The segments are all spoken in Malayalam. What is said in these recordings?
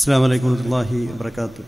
السلام عليكم ورحمة الله وبركاته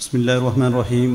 بسم الله الرحمن الرحيم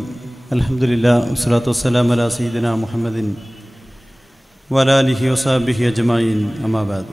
الحمد لله والصلاة والسلام على سيدنا محمد وعلى آله وصحبه أجمعين أما بعد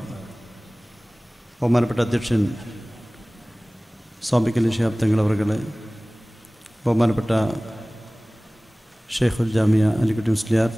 ബഹുമാനപ്പെട്ട അധ്യക്ഷൻ സ്വാമിക്കൽ ഷിഹാബ് തങ്ങൾ അവറുകളെ ബഹുമാനപ്പെട്ട ഷെയ്ഖുൽ ജാമിയ അലിക്കുട്ടി മുസ്ലിയാർ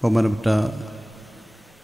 ബഹുമാനപ്പെട്ട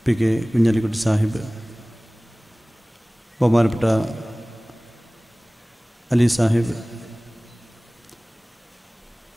പി കെ കുഞ്ഞാലിക്കുട്ടി സാഹിബ് ബഹുമാനപ്പെട്ട അലി സാഹിബ്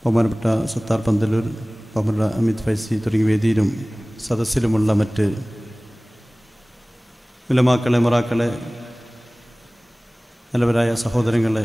ബഹുമാനപ്പെട്ട സത്താർ പന്തലൂർ ബഹുമാനപ്പെട്ട അമിത് ഫൈസി തുടങ്ങിയ വേദിയിലും സദസ്സിലുമുള്ള മറ്റ് ഉലമാക്കളെ മറാക്കളെ നല്ലവരായ സഹോദരങ്ങളെ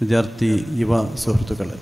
വിദ്യാർത്ഥി യുവ സുഹൃത്തുക്കളെ.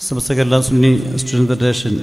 സമസ്ത കേരള സുന്നി സ്റ്റുഡന്റ് ഫെഡറേഷൻ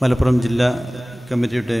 മലപ്പുറം ജില്ലാ കമ്മിറ്റിയുടെ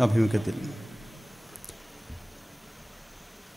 ആഭിമുഖ്യത്തിൽ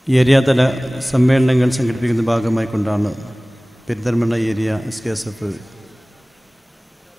ഏരിയ തല സമ്മേളനങ്ങൾ സംഘടിപ്പിക്കുന്ന ഭാഗമായി കൊണ്ടാണ് Perinthalmanna area S K S F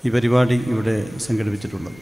ഈ പരിപാടി ഇവിടെ സംഘടിപ്പിച്ചിട്ടുള്ളത്.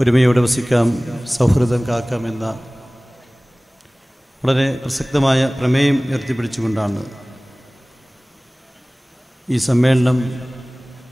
ഒരുമയോടെ വസിക്കാം സൗഹൃദം കാക്കാം എന്ന വളരെ പ്രസക്തമായ പ്രമേയം ഉയർത്തിപ്പിടിച്ചുകൊണ്ടാണ് ഈ സമ്മേളനം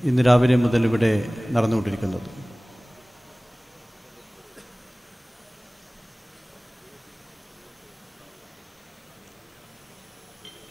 ഇന്ന് രാവിലെ മുതൽ ഇവിടെ നടന്നുകൊണ്ടിരിക്കുന്നത്.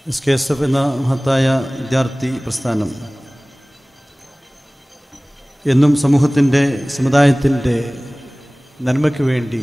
എസ് കെ എസ് എഫ് എന്ന മഹത്തായ വിദ്യാർത്ഥി പ്രസ്ഥാനം. എന്നും സമൂഹത്തിന്റെ സമുദായത്തിന്റെ നന്മയ്ക്ക് വേണ്ടി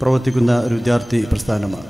പ്രവർത്തിക്കുന്ന ഒരു വിദ്യാർത്ഥി പ്രസ്ഥാനമാണ്.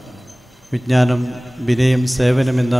വിജ്ഞാനം വിനയം സേവനം എന്ന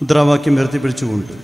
മുദ്രാവാക്യം ഉയർത്തിപ്പിടിച്ചുകൊണ്ട്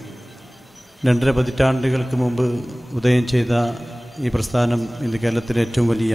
രണ്ടര പതിറ്റാണ്ടുകൾക്ക് മുമ്പ് ഉദയം ചെയ്ത ഈ പ്രസ്ഥാനം ഇന്ന് കേരളത്തിലെ ഏറ്റവും വലിയ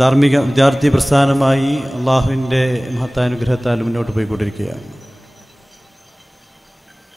ധാർമ്മിക വിദ്യാർത്ഥി പ്രസ്ഥാനമായി അള്ളാഹുവിന്റെ മഹത്താനുഗ്രഹത്താൽ മുന്നോട്ട് പോയിക്കൊണ്ടിരിക്കുകയാണ്.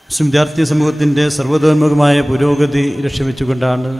മുസ്ലിം വിദ്യാർത്ഥി സമൂഹത്തിന്റെ സർവതോന്മുഖമായ പുരോഗതി ലക്ഷ്യമിച്ചുകൊണ്ടാണ്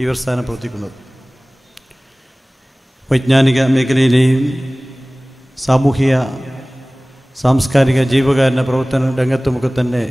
ഈ പ്രസ്ഥാനം പ്രവർത്തിക്കുന്നത്. വൈജ്ഞാനിക മേഖലയിലെയും സാമൂഹിക സാംസ്കാരിക ജീവകാരുണ്യ പ്രവർത്തന രംഗത്തുമൊക്കെ തന്നെ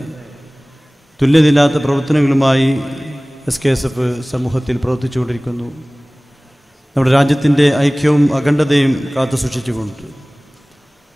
തുല്യതയില്ലാത്ത പ്രവർത്തനങ്ങളുമായി എസ് കെ എസ് എഫ് സമൂഹത്തിൽ പ്രവർത്തിച്ചുകൊണ്ടിരിക്കുന്നു. നമ്മുടെ രാജ്യത്തിന്റെ ഐക്യവും അഖണ്ഡതയും കാത്തു സൂക്ഷിച്ചുകൊണ്ട്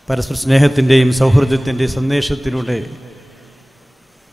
പരസ്പര സ്നേഹത്തിന്റെയും സൗഹൃദത്തിന്റെയും സന്ദേശത്തിലൂടെ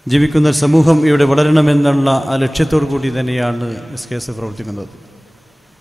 ജീവിക്കുന്ന സമൂഹം ഇവിടെ വളരണമെന്നുള്ള ആ ലക്ഷ്യത്തോടു കൂടി തന്നെയാണ് എസ് കെ എസ് പ്രവർത്തിക്കുന്നത്.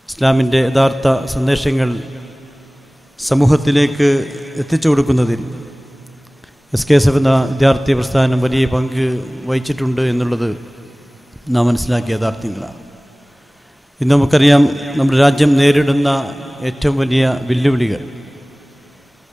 ഇസ്ലാമിന്റെ യഥാർത്ഥ സന്ദേശങ്ങൾ സമൂഹത്തിലേക്ക് എത്തിച്ചു കൊടുക്കുന്നതിൽ എസ് കെ എസ് എഫ് എന്ന വിദ്യാർത്ഥി പ്രസ്ഥാനം വലിയ പങ്ക് വഹിച്ചിട്ടുണ്ട് എന്നുള്ളത് നാം മനസ്സിലാക്കിയ യാഥാർത്ഥ്യങ്ങളാണ്. ഇന്ന് നമുക്കറിയാം നമ്മുടെ രാജ്യം നേരിടുന്ന ഏറ്റവും വലിയ വെല്ലുവിളികൾ.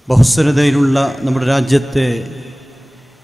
ബഹുസ്വരതയിലുള്ള നമ്മുടെ രാജ്യത്തെ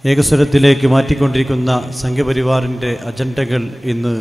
ഏകസ്വരത്തിലേക്ക് മാറ്റിക്കൊണ്ടിരിക്കുന്ന സംഘപരിവാറിന്റെ അജണ്ടകൾ ഇന്ന്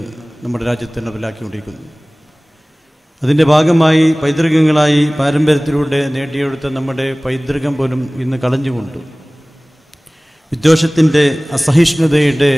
നമ്മുടെ രാജ്യത്ത് നടപ്പിലാക്കിക്കൊണ്ടിരിക്കുന്നു അതിന്റെ ഭാഗമായി പൈതൃകങ്ങളായി പാരമ്പര്യത്തിലൂടെ നേടിയെടുത്ത നമ്മുടെ പൈതൃകം പോലും ഇന്ന് കളഞ്ഞുകൊണ്ടു വിദ്വേഷത്തിന്റെ അസഹിഷ്ണുതയുടെ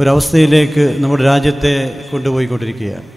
ഒരവസ്ഥയിലേക്ക് നമ്മുടെ രാജ്യത്തെ കൊണ്ടുപോയിക്കൊണ്ടിരിക്കുകയാണ്.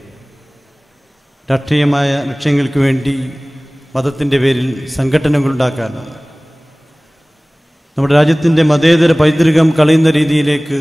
രാഷ്ട്രീയമായ ലക്ഷ്യങ്ങൾക്ക് വേണ്ടി മതത്തിന്റെ പേരിൽ സംഘടനകളുണ്ടാക്കാൻ നമ്മുടെ രാജ്യത്തിന്റെ മതേതര പൈതൃകം കളയുന്ന രീതിയിലേക്ക്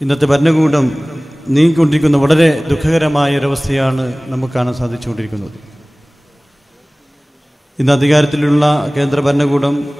ഇന്നത്തെ ഭരണകൂടം നീങ്ങിക്കൊണ്ടിരിക്കുന്ന വളരെ ദുഃഖകരമായ ഒരവസ്ഥയാണ് നമുക്ക് കാണാൻ സാധിച്ചുകൊണ്ടിരിക്കുന്നത്. ഇന്ന് അധികാരത്തിലുള്ള കേന്ദ്ര ഭരണകൂടം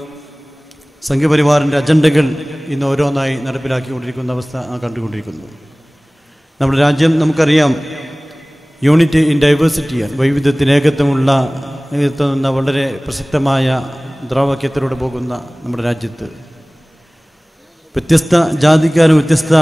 സംഘപരിവാറിന്റെ അജണ്ടകൾ ഇന്ന് ഓരോന്നായി നടപ്പിലാക്കിക്കൊണ്ടിരിക്കുന്ന അവസ്ഥ കണ്ടുകൊണ്ടിരിക്കുന്നു. നമ്മുടെ രാജ്യം നമുക്കറിയാം യൂണിറ്റി ഇൻ ഡൈവേഴ്സിറ്റിയാണ് വൈവിധ്യത്തിന് ഏകത്വമുള്ള ഏകത്വം എന്ന വളരെ പ്രസക്തമായ ദ്രാവാക്യത്തിലൂടെ പോകുന്ന നമ്മുടെ രാജ്യത്ത്. വ്യത്യസ്ത ജാതിക്കാരും വ്യത്യസ്ത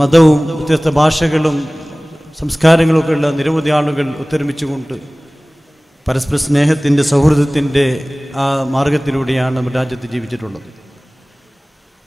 മതവും വ്യത്യസ്ത ഭാഷകളും സംസ്കാരങ്ങളൊക്കെ ഉള്ള നിരവധി ആളുകൾ ഒത്തൊരുമിച്ചുകൊണ്ട് പരസ്പര സ്നേഹത്തിന്റെ സൗഹൃദത്തിന്റെ ആ മാർഗത്തിലൂടെയാണ് നമ്മുടെ രാജ്യത്ത് ജീവിച്ചിട്ടുള്ളത്.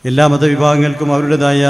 എല്ലാ മതവിഭാഗങ്ങൾക്കും അവരുടേതായ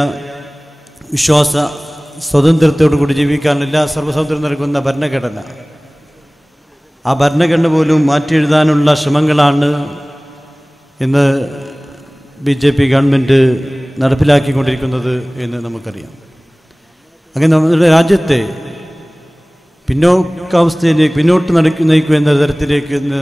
വിശ്വാസ സ്വതന്ത്രത്തോടു കൂടി ജീവിക്കാൻ എല്ലാ സർവസ്വതന്ത്രം നൽകുന്ന ഭരണഘടന. ആ ഭരണഘടന പോലും മാറ്റിയെഴുതാനുള്ള ശ്രമങ്ങളാണ് ഇന്ന് ബി ജെ പി ഗവൺമെന്റ് നടപ്പിലാക്കിക്കൊണ്ടിരിക്കുന്നത് എന്ന് നമുക്കറിയാം. അങ്ങനെ നമ്മുടെ രാജ്യത്തെ പിന്നോക്കാവസ്ഥയിലേക്ക് പിന്നോട്ട് നടക്കി നയിക്കുക എന്ന തരത്തിലേക്ക് ഇന്ന്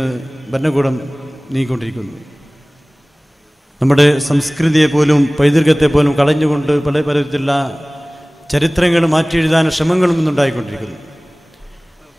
ഭരണകൂടം നീങ്ങിക്കൊണ്ടിരിക്കുന്നു. നമ്മുടെ സംസ്കൃതിയെ പോലും പൈതൃകത്തെ പോലും കളഞ്ഞുകൊണ്ട് പല പലവിധത്തിലുള്ള ചരിത്രങ്ങൾ മാറ്റിയെഴുതാൻ ശ്രമങ്ങളും ഇന്നുണ്ടായിക്കൊണ്ടിരിക്കുന്നു.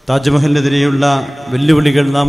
താജ്മഹലിനെതിരെയുള്ള വെല്ലുവിളികൾ നാം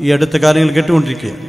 ഈ അടുത്ത കാലങ്ങളിൽ കേട്ടുകൊണ്ടിരിക്കുകയാണ്.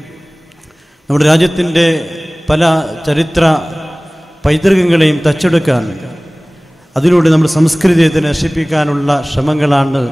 നമ്മുടെ രാജ്യത്തിന്റെ പല ചരിത്ര പൈതൃകങ്ങളെയും തച്ചെടുക്കാൻ അതിലൂടെ നമ്മുടെ സംസ്കൃതിയെ നശിപ്പിക്കാനുള്ള ശ്രമങ്ങളാണ്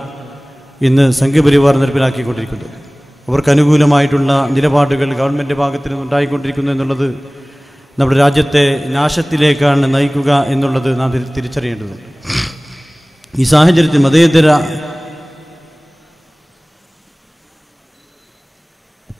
ഇന്ന് സംഘപരിവാർ നടപ്പിലാക്കിക്കൊണ്ടിരിക്കുന്നത്. അവർക്ക് അനുകൂലമായിട്ടുള്ള നിലപാടുകൾ ഗവൺമെന്റ് ഭാഗത്ത് നിന്ന് ഉണ്ടായിക്കൊണ്ടിരിക്കുന്നു എന്നുള്ളത് നമ്മുടെ രാജ്യത്തെ നാശത്തിലേക്കാണ് നയിക്കുക എന്നുള്ളത് നാം തിരി- തിരിച്ചറിയേണ്ടതുണ്ട്. ഈ സാഹചര്യത്തിൽ മതേതര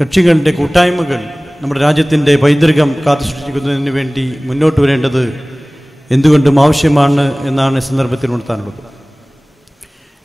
കക്ഷികളുടെ കൂട്ടായ്മകൾ നമ്മുടെ രാജ്യത്തിന്റെ പൈതൃകം കാത്തു സൃഷ്ടിക്കുന്നതിന് വേണ്ടി മുന്നോട്ട് വരേണ്ടത് എന്തുകൊണ്ടും ആവശ്യമാണ് എന്നാണ് സന്ദർഭത്തിൽ ഉണർത്താനുള്ളത്.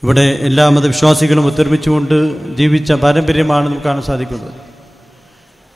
ഇവിടെ എല്ലാ മതവിശ്വാസികളും ഒത്തൊരുമിച്ചുകൊണ്ട് ജീവിച്ച പാരമ്പര്യമാണ് നമുക്ക് കാണാൻ സാധിക്കുന്നത്.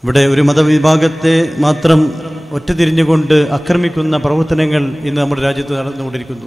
ഇവിടെ ഒരു മതവിഭാഗത്തെ മാത്രം ഒറ്റതിരിഞ്ഞുകൊണ്ട് ആക്രമിക്കുന്ന പ്രവർത്തനങ്ങൾ ഇന്ന് നമ്മുടെ രാജ്യത്ത് നടന്നുകൊണ്ടിരിക്കുന്നു.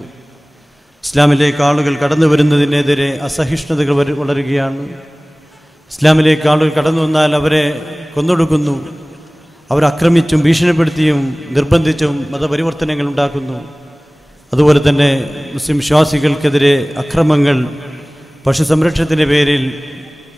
ഇസ്ലാമിലേക്ക് ആളുകൾ കടന്നു വരുന്നതിനെതിരെ അസഹിഷ്ണുതകൾ വളരുകയാണ്. ഇസ്ലാമിലേക്ക് ആളുകൾ കടന്നു വന്നാൽ അവരെ കൊന്നൊടുക്കുന്നു. അവരെ ആക്രമിച്ചും ഭീഷണിപ്പെടുത്തിയും നിർബന്ധിച്ചും മതപരിവർത്തനങ്ങൾ ഉണ്ടാക്കുന്നു. അതുപോലെ തന്നെ മുസ്ലിം വിശ്വാസികൾക്കെതിരെ അക്രമങ്ങൾ പശു സംരക്ഷണത്തിന്റെ പേരിൽ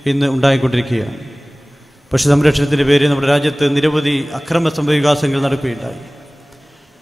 ഇന്ന് ഉണ്ടായിക്കൊണ്ടിരിക്കുകയാണ്. പശു സംരക്ഷണത്തിന്റെ പേരിൽ നമ്മുടെ രാജ്യത്ത് നിരവധി അക്രമ സംഭവവികാസങ്ങൾ നടക്കുകയുണ്ടായി.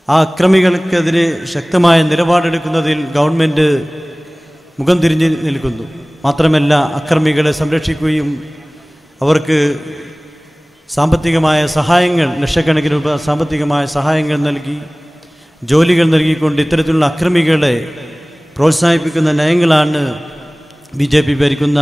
ആ അക്രമികൾക്കെതിരെ ശക്തമായ നിലപാടെടുക്കുന്നതിൽ ഗവൺമെന്റ് മുഖം തിരിഞ്ഞ് നിൽക്കുന്നു. മാത്രമല്ല അക്രമികളെ സംരക്ഷിക്കുകയും അവർക്ക് സാമ്പത്തികമായ സഹായങ്ങൾ ലക്ഷക്കണക്കിന് രൂപ സാമ്പത്തികമായ സഹായങ്ങൾ നൽകി ജോലികൾ നൽകിക്കൊണ്ട് ഇത്തരത്തിലുള്ള അക്രമികളെ പ്രോത്സാഹിപ്പിക്കുന്ന നയങ്ങളാണ് ബി ജെ പി ഭരിക്കുന്ന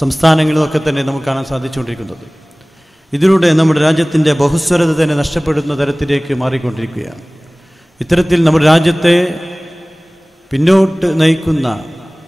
സംസ്ഥാനങ്ങളിലൊക്കെ തന്നെ നമുക്ക് കാണാൻ സാധിച്ചുകൊണ്ടിരിക്കുന്നത്. ഇതിലൂടെ നമ്മുടെ രാജ്യത്തിന്റെ ബഹുസ്വരത തന്നെ നഷ്ടപ്പെടുന്ന തരത്തിലേക്ക് മാറിക്കൊണ്ടിരിക്കുകയാണ്. ഇത്തരത്തിൽ നമ്മുടെ രാജ്യത്തെ പിന്നോട്ട് നയിക്കുന്ന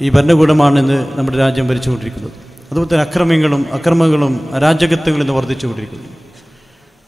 ഈ ഭരണകൂടമാണിന്ന് നമ്മുടെ രാജ്യം ഭരിച്ചുകൊണ്ടിരിക്കുന്നത്. അതുപോലെ തന്നെ അക്രമങ്ങളും അക്രമങ്ങളും അരാജകത്വങ്ങളും ഇന്ന് വർദ്ധിച്ചുകൊണ്ടിരിക്കുന്നു.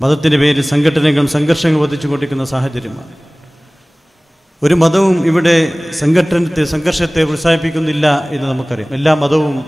മതത്തിന്റെ പേരിൽ സംഘടനകളും സംഘർഷങ്ങൾ വർദ്ധിച്ചുകൊണ്ടിരിക്കുന്ന സാഹചര്യമാണ്. ഒരു മതവും ഇവിടെ സംഘടനത്തെ സംഘർഷത്തെ പ്രോത്സാഹിപ്പിക്കുന്നില്ല എന്ന് നമുക്കറിയാം. എല്ലാ മതവും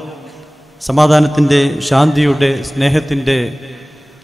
സമാധാനത്തിന്റെ ശാന്തിയുടെ സ്നേഹത്തിന്റെ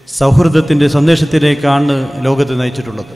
സൗഹൃദത്തിന്റെ സന്ദേശത്തിലേക്കാണ് ലോകത്തെ നയിച്ചിട്ടുള്ളത്.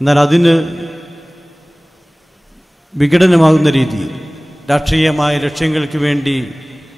എന്നാൽ അതിന് വിഘടനമാകുന്ന രീതിയിൽ രാഷ്ട്രീയമായ ലക്ഷ്യങ്ങൾക്ക് വേണ്ടി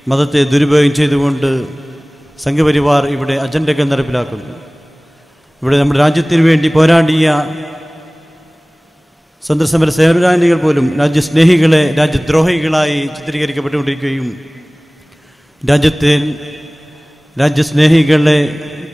മതത്തെ ദുരുപയോഗം ചെയ്തുകൊണ്ട് സംഘപരിവാർ ഇവിടെ അജണ്ടകൾ നടപ്പിലാക്കുന്നു. ഇവിടെ നമ്മുടെ രാജ്യത്തിന് വേണ്ടി പോരാടിയ സ്വതന്ത്രസമര സേനാനികൾ പോലും രാജ്യസ്നേഹികളെ രാജ്യദ്രോഹികളായി ചിത്രീകരിക്കപ്പെട്ടുകൊണ്ടിരിക്കുകയും രാജ്യത്തെ രാജ്യസ്നേഹികളെ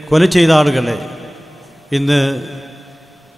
കൊല ചെയ്ത ആളുകളെ ഇന്ന്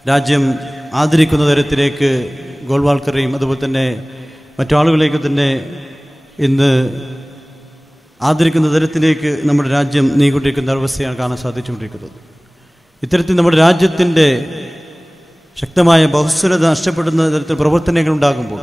രാജ്യം ആദരിക്കുന്ന തരത്തിലേക്ക് ഗോൾവാൾക്കറേയും അതുപോലെ തന്നെ മറ്റു ആളുകളേക്ക് തന്നെ ഇന്ന് ആദരിക്കുന്ന തരത്തിലേക്ക് നമ്മുടെ രാജ്യം നീങ്ങിക്കൊണ്ടിരിക്കുന്ന അവസ്ഥയാണ് കാണാൻ സാധിച്ചുകൊണ്ടിരിക്കുന്നത്. ഇത്തരത്തിൽ നമ്മുടെ രാജ്യത്തിന്റെ ശക്തമായ ബഹുസ്വരത നഷ്ടപ്പെടുന്ന തരത്തിൽ പ്രവർത്തനങ്ങൾ ഉണ്ടാകുമ്പോൾ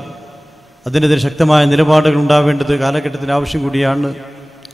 അതിനെതിരെ ശക്തമായ നിലപാടുകൾ ഉണ്ടാവേണ്ടത് കാലഘട്ടത്തിന്റെ ആവശ്യം കൂടിയാണ്.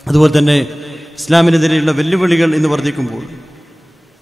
അതുപോലെ തന്നെ ഇസ്ലാമിനെതിരെയുള്ള വെല്ലുവിളികൾ എന്ന് വർദ്ധിക്കുമ്പോൾ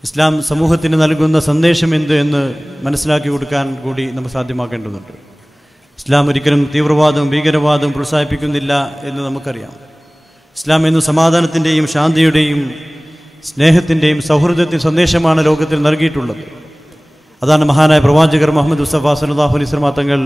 ഇസ്ലാം സമൂഹത്തിന് നൽകുന്ന സന്ദേശം എന്ത് എന്ന് മനസ്സിലാക്കി കൊടുക്കാൻ കൂടി നമ്മൾ സാധ്യമാക്കേണ്ടതുണ്ട് ഇസ്ലാം ഒരിക്കലും തീവ്രവാദവും ഭീകരവാദവും പ്രോത്സാഹിപ്പിക്കുന്നില്ല എന്ന് നമുക്കറിയാം. ഇസ്ലാം എന്ന സമാധാനത്തിന്റെയും ശാന്തിയുടെയും സ്നേഹത്തിന്റെയും സൗഹൃദത്തിന്റെ സന്ദേശമാണ് ലോകത്തിൽ നൽകിയിട്ടുള്ളത്. അതാണ് മഹാനായ പ്രവാചകർ മുഹമ്മദ് മുസ്തഫ സലാഹു അലൈഹി സ്വലമാ തങ്ങൾ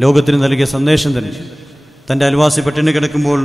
ലോകത്തിന് നൽകിയ സന്ദേശം തന്നെ. തന്റെ അൽവാസി പട്ടിണി കിടക്കുമ്പോൾ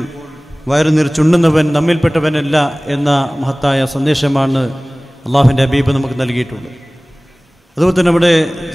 വയറുനീർ നിറച്ചുണ്ണുന്നവൻ നമ്മിൽപ്പെട്ടവനല്ല എന്ന മഹത്തായ സന്ദേശമാണ് അള്ളാഹുവിന്റെ അബീബ് നമുക്ക് നൽകിയിട്ടുള്ളത്. അതുപോലെ തന്നെ നമ്മുടെ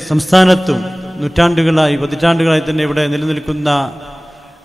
സംസ്ഥാനത്തും നൂറ്റാണ്ടുകളായി പതിറ്റാണ്ടുകളായി തന്നെ ഇവിടെ നിലനിൽക്കുന്ന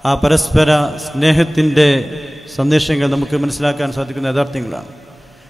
ആ പരസ്പര സ്നേഹത്തിന്റെ സന്ദേശങ്ങൾ നമുക്ക് മനസ്സിലാക്കാൻ സാധിക്കുന്ന യഥാർത്ഥ്യങ്ങളാണ്.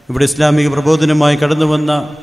ഇവിടെ ഇസ്ലാമിക പ്രബോധനമായി കടന്നു വന്ന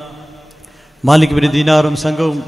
മാലിക് ബിൻ ദീനാറും സംഘവും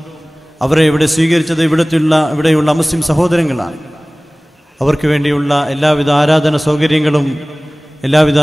അവരെ ഇവിടെ സ്വീകരിച്ചത് ഇവിടത്തുള്ള ഇവിടെയുള്ള മുസ്ലിം സഹോദരങ്ങളാണ്. അവർക്ക് വേണ്ടിയുള്ള എല്ലാവിധ ആരാധന സൗകര്യങ്ങളും എല്ലാവിധ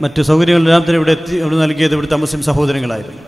മറ്റ് സൗകര്യങ്ങളെല്ലാം തന്നെ ഇവിടെ എത്തി ഇവിടെ നൽകിയത് ഇവിടുത്തെ മുസ്ലിം സഹോദരങ്ങളായിരുന്നു.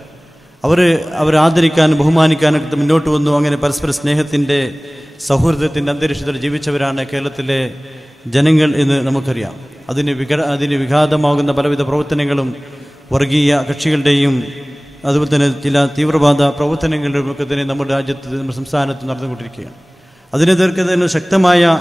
അവർ അവരെ ആദരിക്കാനും ബഹുമാനിക്കാനൊക്കെ മുന്നോട്ട് വന്നു. അങ്ങനെ പരസ്പര സ്നേഹത്തിന്റെ സൗഹൃദത്തിന്റെ അന്തരീക്ഷത്തിൽ ജീവിച്ചവരാണ് കേരളത്തിലെ ജനങ്ങൾ എന്ന് നമുക്കറിയാം. അതിന് വിഘ അതിന് വിഘാതമാകുന്ന പലവിധ പ്രവർത്തനങ്ങളും വർഗീയ കക്ഷികളുടെയും അതുപോലെ തന്നെ ചില തീവ്രവാദ പ്രവർത്തനങ്ങളുടെയും ഒക്കെ തന്നെ നമ്മുടെ രാജ്യത്ത് നമ്മുടെ സംസ്ഥാനത്ത് നടന്നുകൊണ്ടിരിക്കുകയാണ്. അതിനെതിർക്ക് തന്നെ ശക്തമായ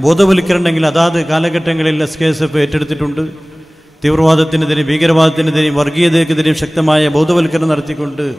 ബോധവൽക്കരണമെങ്കിൽ അതാത് കാലഘട്ടങ്ങളിൽ എസ് കെ എസ് എഫ് ഏറ്റെടുത്തിട്ടുണ്ട്. തീവ്രവാദത്തിനെതിരെ ഭീകരവാദത്തിനെതിരെയും വർഗീയതയ്ക്കെതിരെയും ശക്തമായ ബോധവൽക്കരണം നടത്തിക്കൊണ്ട്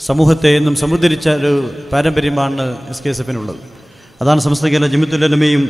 സമൂഹത്തെ എന്നും സമുദ്ധരിച്ച ഒരു പാരമ്പര്യമാണ് എസ് കെ എസ് എഫിനുള്ളത്. അതാണ് സമസ്ത കേരള ജമിത്തുലമയും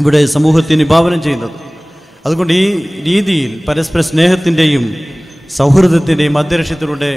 ഇവിടെ സമൂഹത്തിന് വിഭാവനം ചെയ്യുന്നത്. അതുകൊണ്ട് ഈ രീതിയിൽ പരസ്പര സ്നേഹത്തിന്റെയും സൗഹൃദത്തിന്റെയും മധ്യരക്ഷ്യത്തിലൂടെ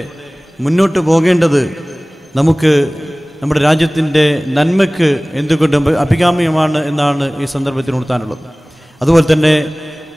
മുന്നോട്ട് പോകേണ്ടത് നമുക്ക് നമ്മുടെ രാജ്യത്തിന്റെ നന്മയ്ക്ക് എന്തുകൊണ്ടും അഭികാമ്യമാണ് എന്നാണ് ഈ സന്ദർഭത്തിൽ ഉണർത്താനുള്ളത്. അതുപോലെ തന്നെ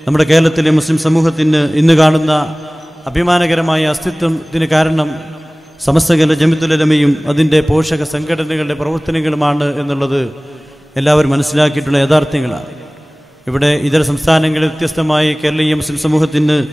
നമ്മുടെ കേരളത്തിലെ മുസ്ലിം സമൂഹത്തിന് ഇന്ന് കാണുന്ന അഭിമാനകരമായ അസ്തിത്വത്തിന് കാരണം സമസ്ത കേരള ജമിത്തുലമയും അതിന്റെ പോഷക സംഘടനകളുടെ പ്രവർത്തനങ്ങളുമാണ് എന്നുള്ളത് എല്ലാവരും മനസ്സിലാക്കിയിട്ടുള്ള യാഥാർത്ഥ്യങ്ങളാണ്. ഇവിടെ ഇതര സംസ്ഥാനങ്ങളിൽ വ്യത്യസ്തമായി കേരളീയ മുസ്ലിം സമൂഹത്തിന്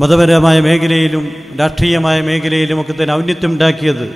മതപരമായ മേഖലയിലും രാഷ്ട്രീയമായ മേഖലയിലും ഒക്കെ തന്നെ ഔന്നത്യം ഉണ്ടാക്കിയത്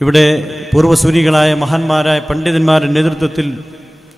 ഇവിടെ പൂർവസൂരികളായ മഹാന്മാരായ പണ്ഡിതന്മാരുടെ നേതൃത്വത്തിൽ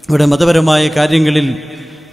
ഇവിടെ മതപരമായ കാര്യങ്ങളിൽ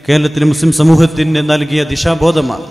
കേരളത്തിലെ മുസ്ലിം സമൂഹത്തിന് നൽകിയ ദിശാബോധമാണ്.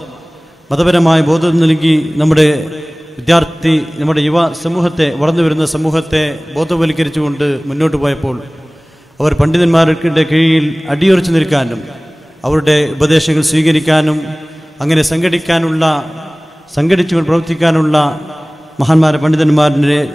മതപരമായ ബോധം നൽകി നമ്മുടെ വിദ്യാർത്ഥി നമ്മുടെ യുവ സമൂഹത്തെ വളർന്നു വരുന്ന സമൂഹത്തെ ബോധവൽക്കരിച്ചുകൊണ്ട് മുന്നോട്ട് പോയപ്പോൾ അവർ പണ്ഡിതന്മാരുടെ കീഴിൽ അടിയുറച്ചു നിൽക്കാനും അവരുടെ ഉപദേശങ്ങൾ സ്വീകരിക്കാനും അങ്ങനെ സംഘടിക്കാനുള്ള സംഘടിച്ചു പ്രവർത്തിക്കാനുള്ള മഹാന്മാരെ പണ്ഡിതന്മാരുടെ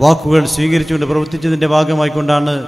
വാക്കുകൾ സ്വീകരിച്ചുകൊണ്ട് പ്രവർത്തിച്ചതിന്റെ ഭാഗമായിക്കൊണ്ടാണ്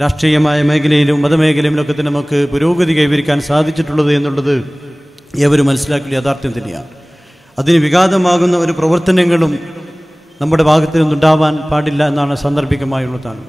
രാഷ്ട്രീയമായ മേഖലയിലും മതമേഖലയിലൊക്കെ തന്നെ നമുക്ക് പുരോഗതി കൈവരിക്കാൻ സാധിച്ചിട്ടുള്ളത് എന്നുള്ളത് ഏവരും മനസ്സിലാക്കിയ യാഥാർത്ഥ്യം തന്നെയാണ്. അതിന് വിഘാതമാകുന്ന ഒരു പ്രവർത്തനങ്ങളും നമ്മുടെ ഭാഗത്ത് നിന്നുണ്ടാവാൻ പാടില്ല എന്നാണ് സാന്ദർഭികമായുള്ളതാണ്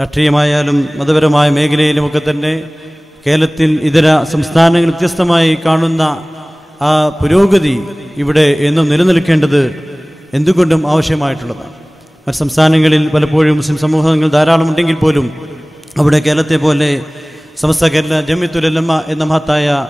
രാഷ്ട്രീയമായാലും മതപരമായ മേഖലയിലുമൊക്കെ തന്നെ കേരളത്തിൽ ഇതര സംസ്ഥാനങ്ങൾ വ്യത്യസ്തമായി കാണുന്ന ആ പുരോഗതി ഇവിടെ എന്നും നിലനിൽക്കേണ്ടത് എന്തുകൊണ്ടും ആവശ്യമായിട്ടുള്ളതാണ്. മറ്റ് സംസ്ഥാനങ്ങളിൽ പലപ്പോഴും മുസ്ലിം സമൂഹങ്ങൾ ധാരാളമുണ്ടെങ്കിൽ പോലും അവിടെ കേരളത്തെ പോലെ സമസ്ത കേരള ജമ്യത്തുലമ്മ എന്ന മഹത്തായ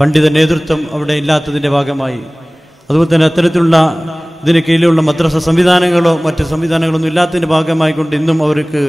പണ്ഡിത നേതൃത്വം അവിടെ ഇല്ലാത്തതിന്റെ ഭാഗമായി അതുപോലെ തന്നെ അത്തരത്തിലുള്ള ഇതിന് കീഴിലുള്ള മദ്രസ സംവിധാനങ്ങളോ മറ്റ് സംവിധാനങ്ങളൊന്നും ഇല്ലാത്തതിന്റെ ഭാഗമായിക്കൊണ്ട് ഇന്നും അവർക്ക്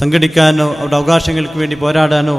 സംഘടിക്കാനോ അവരുടെ അവകാശങ്ങൾക്ക് വേണ്ടി പോരാടാനോ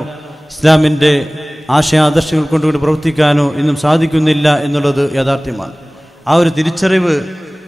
ഇസ്ലാമിന്റെ ആശയ ആദർശങ്ങൾ കൊണ്ടുകൂടി പ്രവർത്തിക്കാനോ ഇന്നും സാധിക്കുന്നില്ല എന്നുള്ളത് യാഥാർത്ഥ്യമാണ്. ആ ഒരു തിരിച്ചറിവ്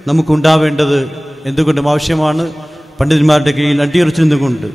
നമുക്കുണ്ടാവേണ്ടത് എന്തുകൊണ്ടും ആവശ്യമാണ്. പണ്ഡിതന്മാരുടെ കീഴിൽ അടിയുറച്ചു നിന്നുകൊണ്ട്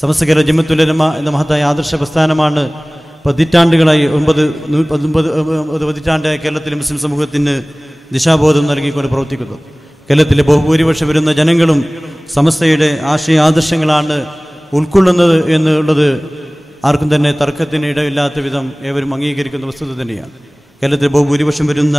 സമസ്തകര ജമ്മത്തുലമ എന്ന മഹത്തായ ആദർശ പ്രസ്ഥാനമാണ് പതിറ്റാണ്ടുകളായി ഒമ്പത് ഒമ്പത് പതിറ്റാണ്ടായ കേരളത്തിലെ മുസ്ലിം സമൂഹത്തിന് ദിശാബോധം നൽകിക്കൊണ്ട് പ്രവർത്തിക്കുന്നു. കേരളത്തിലെ ബഹുഭൂരിപക്ഷം വരുന്ന ജനങ്ങളും സമസ്തയുടെ ആശയ ആദർശങ്ങളാണ് ഉൾക്കൊള്ളുന്നത് എന്നുള്ളത് ആർക്കും തന്നെ തർക്കത്തിന് ഇടയില്ലാത്ത വിധം ഏവരും അംഗീകരിക്കുന്ന വസ്തുത തന്നെയാണ്. കേരളത്തിലെ ബഹുഭൂരിപക്ഷം വരുന്ന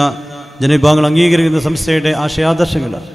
ജനവിഭാഗങ്ങൾ അംഗീകരിക്കുന്ന സമസ്തയുടെ ആശയ ആശയാദർശങ്ങളാണ്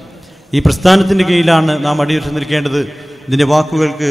ഈ പ്രസ്ഥാനത്തിന്റെ കീഴിലാണ് നാം അടിയുറച്ചു നിൽക്കേണ്ടത്. ഇതിന്റെ വാക്കുകൾക്ക്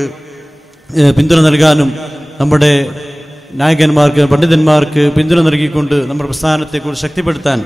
പിന്തുണ നൽകാനും നമ്മുടെ നായകന്മാർക്ക് പണ്ഡിതന്മാർക്ക് പിന്തുണ നൽകിക്കൊണ്ട് നമ്മുടെ പ്രസ്ഥാനത്തെ കൂടുതൽ ശക്തിപ്പെടുത്താൻ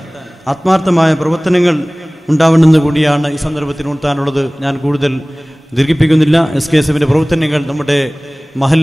ആത്മാർത്ഥമായ പ്രവർത്തനങ്ങൾ ഉണ്ടാവണമെന്ന് കൂടിയാണ് ഈ സന്ദർഭത്തിൽ ഉണർത്താനുള്ളത്. ഞാൻ കൂടുതൽ ദീർഘിപ്പിക്കുന്നില്ല. എസ് കെ എസ് എഫിന്റെ പ്രവർത്തനങ്ങൾ നമ്മുടെ മഹൽ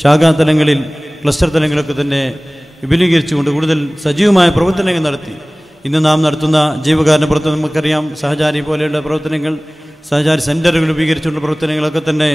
ശാഖാ തലങ്ങളിൽ ക്ലസ്റ്റർ തലങ്ങളിലൊക്കെ തന്നെ വിപുലീകരിച്ചുകൊണ്ട് കൂടുതൽ സജീവമായ പ്രവർത്തനങ്ങൾ നടത്തി. ഇന്ന് നാം നടത്തുന്ന ജീവകാരുണ്യ പ്രവർത്തനം നമുക്കറിയാം. സഹചാരി പോലെയുള്ള പ്രവർത്തനങ്ങൾ സഹചാരി സെന്ററുകൾ രൂപീകരിച്ചുള്ള പ്രവർത്തനങ്ങളൊക്കെ തന്നെ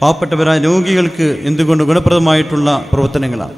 പാവപ്പെട്ടവരായ രോഗികൾക്ക് എന്തുകൊണ്ട് ഗുണപ്രദമായിട്ടുള്ള പ്രവർത്തനങ്ങളാണ്.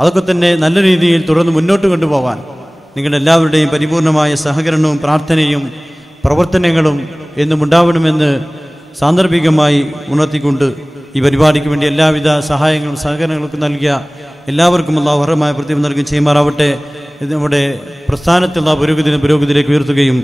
അതൊക്കെ തന്നെ നല്ല രീതിയിൽ തുടർന്ന് മുന്നോട്ട് കൊണ്ടുപോകാൻ നിങ്ങളുടെ എല്ലാവരുടെയും പരിപൂർണമായ സഹകരണവും പ്രാർത്ഥനയും പ്രവർത്തനങ്ങളും എന്നും ഉണ്ടാവണമെന്ന് സാന്ദർഭികമായി ഉണർത്തിക്കൊണ്ട് ഈ പരിപാടിക്ക് വേണ്ടി എല്ലാവിധ സഹായങ്ങളും സഹകരണങ്ങളും നൽകിയ എല്ലാവർക്കും അള്ളാഹു പ്രതിഫലം നൽകുകയും ചെയ്യുമാറാവട്ടെ നമ്മുടെ പ്രസ്ഥാനത്തുള്ള പുരോഗതി പുരോഗതിയിലേക്ക് ഉയർത്തുകയും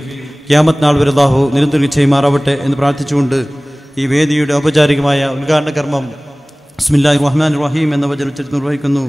ക്യാമത്ത് നാൾ വരെ അള്ളാഹു നിരന്തരം ചെയ്യുമാറാവട്ടെ എന്ന് പ്രാർത്ഥിച്ചുകൊണ്ട് ഈ വേദിയുടെ ഔപചാരികമായ ഉദ്ഘാടന കർമ്മം ബിസ്മില്ലാഹി റഹ്മാൻ റഹീം എന്ന വചനത്തിൽ നിർവഹിക്കുന്നു.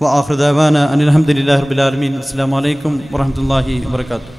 وآخر دعوانا أن الحمد لله رب العالمين السلام عليكم ورحمة الله وبركاته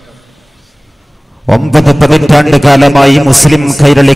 ഒമ്പത് പതിറ്റാണ്ട് കാലമായി മുസ്ലിം കൈരളി